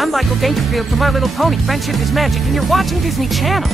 I'm Michael Dangerfield from My Little Pony Friendship is Magic, and you're watching Disney Channel.